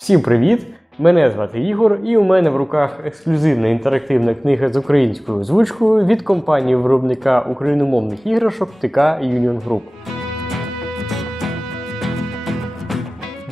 Всім привіт! Мене звати Ігор, і у мене в руках ексклюзивна інтерактивна книга з українською озвучкою від компанії виробника україномовних іграшок ТК Union Group.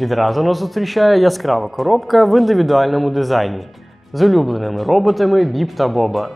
Відразу нас зустрічає яскрава коробка в індивідуальному дизайні з улюбленими роботами Біп та Боба.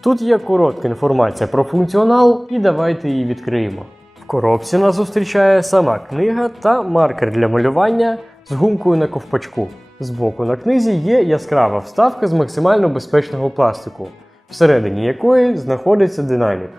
Тут є коротка інформація про функціонал, і давайте її відкриємо. В коробці нас зустрічає сама книга та маркер для малювання з гумкою на ковпачку. Збоку на книзі є яскрава вставка з максимально безпечного пластику, всередині якої знаходиться динамік.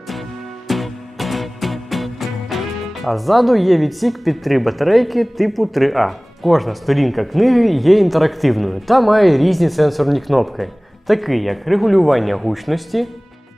А ззаду є відсік під три батарейки типу 3А. Кожна сторінка книги є інтерактивною та має різні сенсорні кнопки, такі як регулювання гучності,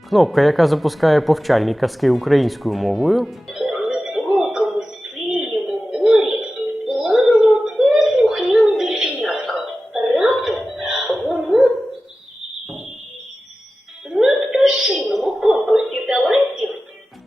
кнопка, яка запускає повчальні казки українською мовою,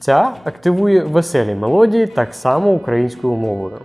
ця активує веселі мелодії так само українською мовою.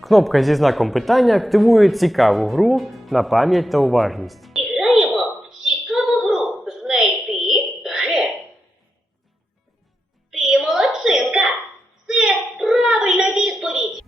Кнопка зі знаком питання активує цікаву гру на пам'ять та уважність.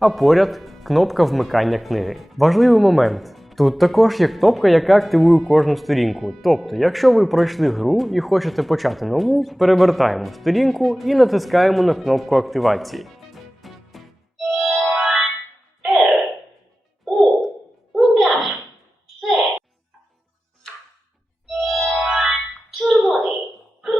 А поряд кнопка вмикання книги. Важливий момент. Тут також є кнопка, яка активує кожну сторінку. Тобто, якщо ви пройшли гру і хочете почати нову, перевертаємо сторінку і натискаємо на кнопку активації.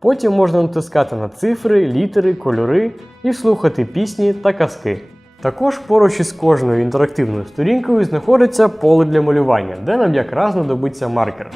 Потім можна натискати на цифри, літери, кольори і слухати пісні та казки. Також поруч із кожною інтерактивною сторінкою знаходиться поле для малювання, де нам якраз знадобиться маркер.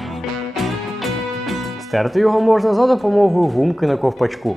Стерти його можна за допомогою гумки на ковпачку.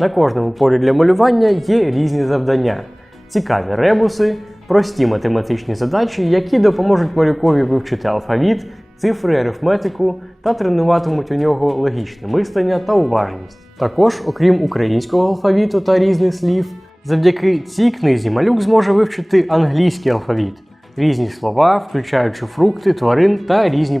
На кожному полі для малювання є різні завдання, цікаві ребуси, прості математичні задачі, які допоможуть малюкові вивчити алфавіт, цифри, арифметику та тренуватимуть у нього логічне мислення та уважність. Також, окрім українського алфавіту та різних слів, завдяки цій книзі малюк зможе вивчити англійський алфавіт, різні слова, включаючи фрукти, тварин та різні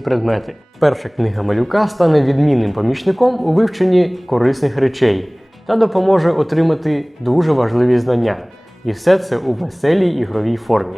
предмети. Перша книга малюка стане відмінним помічником у вивченні корисних речей та допоможе отримати дуже важливі знання. І все це у веселій ігровій формі.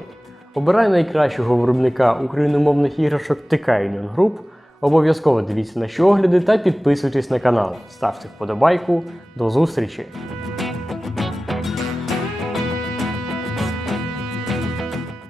Обирай найкращого виробника україномовних іграшок ТК Union Group. Обов'язково дивіться наші огляди та підписуйтесь на канал. Ставте вподобайку. До зустрічі!